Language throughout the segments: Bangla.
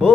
ও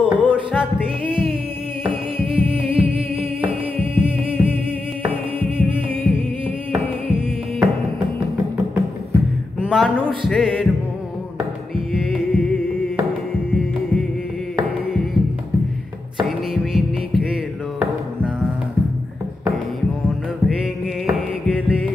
মানুষের মন নিয়ে চিনিমিনি খেলো না। এই মন ভেঙে গেলে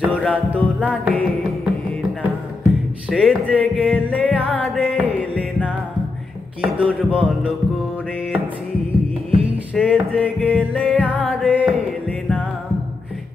জোড়া তো লাগে না। সেজে গেলে আর কি দুর্বল করেছি। সেজে গেলে আর এলে না।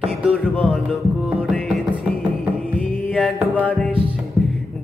কি দুর্বল করেছি। একবার এসে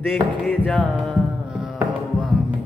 দেখে যাও আমি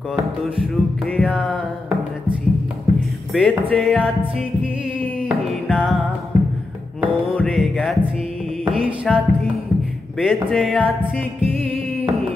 কত সুখে আছি। বেঁচে আছি কি না? মরে গেছি সাথী। বেঁচে আছি কি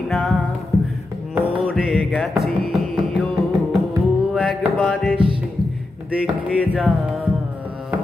না? মরে গেছি দেখে যাও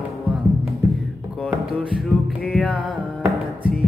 কত সুখে আছি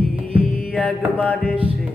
একবার এসে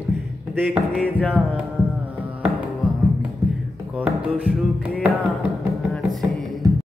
দেখে যাও আমি। কত সুখে